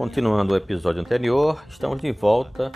Continuando o episódio anterior, estamos de volta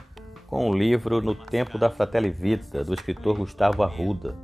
com o livro No Tempo da Fratelli Vita, do escritor Gustavo Arruda,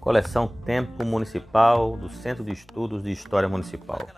coleção Tempo Municipal do Centro de Estudos de História Municipal.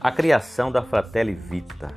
A criação da Fratelli Vita.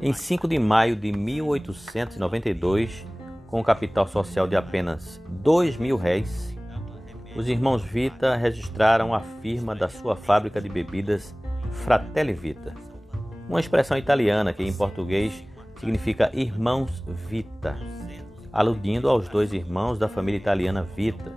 Em 5 de maio de 1892, com um capital social de apenas dois mil réis, os irmãos Vita registraram a firma da sua fábrica de bebidas Fratelli Vita uma expressão italiana que em português significa irmãos Vita, aludindo aos dois irmãos da família italiana Vita,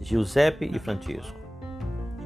Giuseppe e Francisco.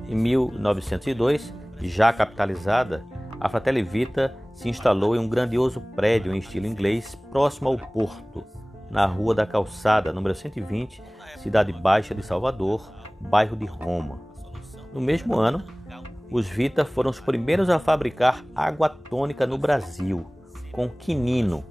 Em 1902, já capitalizada, a Fratelli Vita se instalou em um grandioso prédio em estilo inglês próximo ao porto, na Rua da Calçada, número 120, Cidade Baixa de Salvador, bairro de Roma. No mesmo ano, os Vita foram os primeiros a fabricar água tônica no Brasil, com quinino,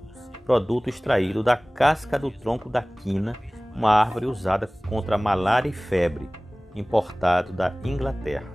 produto extraído da casca do tronco da quina, uma árvore usada contra malária e febre, importado da Inglaterra.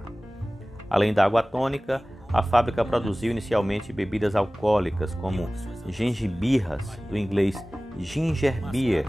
Além da água tônica, a fábrica produziu inicialmente bebidas alcoólicas como gengibirras, do inglês ginger beer,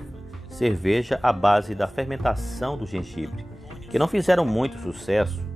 cerveja à base da fermentação do gengibre, que não fizeram muito sucesso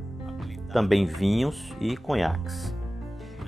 também vinhos e conhaques.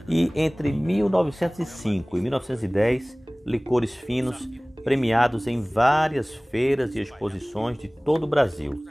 E entre 1905 e 1910, licores finos premiados em várias feiras e exposições de todo o Brasil.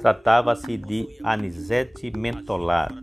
Tratava-se de anisete mentolado.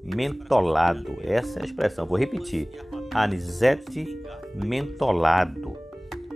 Mentolado, essa é a expressão, vou repetir. Anisete mentolado,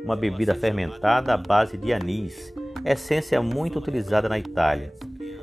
uma bebida fermentada à base de anis, essência muito utilizada na Itália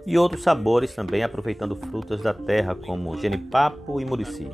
e outros sabores também aproveitando frutas da terra como genipapo e murici.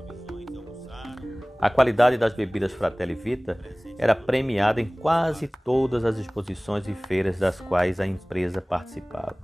A qualidade das bebidas Fratelli Vita era premiada em quase todas as exposições e feiras das quais a empresa participava.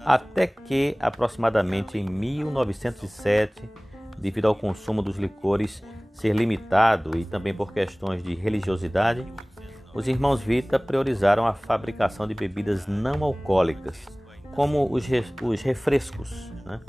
Até que, aproximadamente em 1907, devido ao consumo dos licores ser limitado e também por questões de religiosidade, os irmãos Vita priorizaram a fabricação de bebidas não alcoólicas como os, os refrescos, né?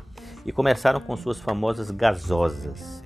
e começaram com suas famosas gasosas.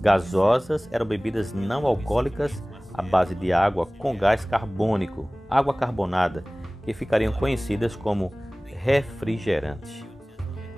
Gasosas eram bebidas não alcoólicas à base de água com gás carbônico, água carbonada, que ficariam conhecidas como refrigerante.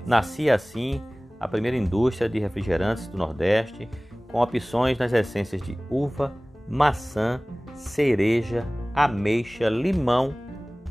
Nascia assim a primeira indústria de refrigerantes do Nordeste, com opções nas essências de uva, maçã, cereja, ameixa, limão,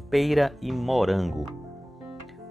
peira e morango.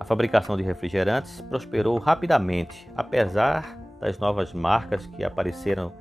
A fabricação de refrigerantes prosperou rapidamente, apesar das novas marcas que apareceram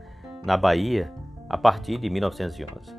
na Bahia a partir de 1911.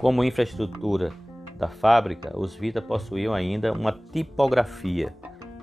Como infraestrutura da fábrica, os Vita possuíam ainda uma tipografia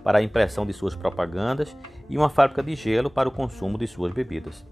para a impressão de suas propagandas e uma fábrica de gelo para o consumo de suas bebidas.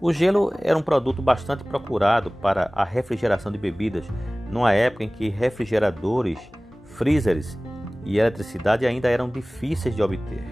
O gelo era um produto bastante procurado para a refrigeração de bebidas, numa época em que refrigeradores, freezers e eletricidade ainda eram difíceis de obter.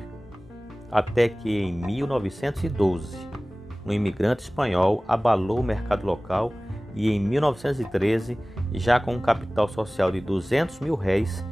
Até que em 1912, um imigrante espanhol abalou o mercado local e em 1913, já com um capital social de 200 mil réis,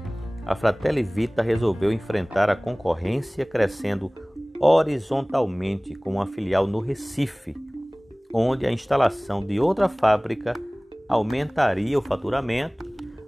a Fratelli Vita resolveu enfrentar a concorrência crescendo horizontalmente com uma filial no Recife, onde a instalação de outra fábrica aumentaria o faturamento,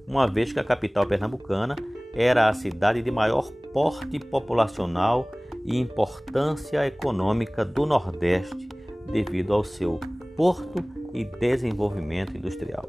uma vez que a capital pernambucana era a cidade de maior porte populacional e importância econômica do Nordeste, devido ao seu porto e desenvolvimento industrial.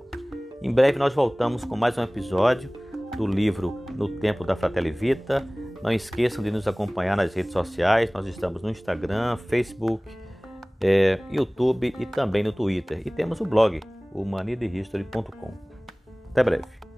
Em breve nós voltamos com mais um episódio do livro No Tempo da Fratelli Vita. Não esqueçam de nos acompanhar nas redes sociais. Nós estamos no Instagram, Facebook, é, YouTube e também no Twitter. E temos o blog, o manidehistory.com. Até breve.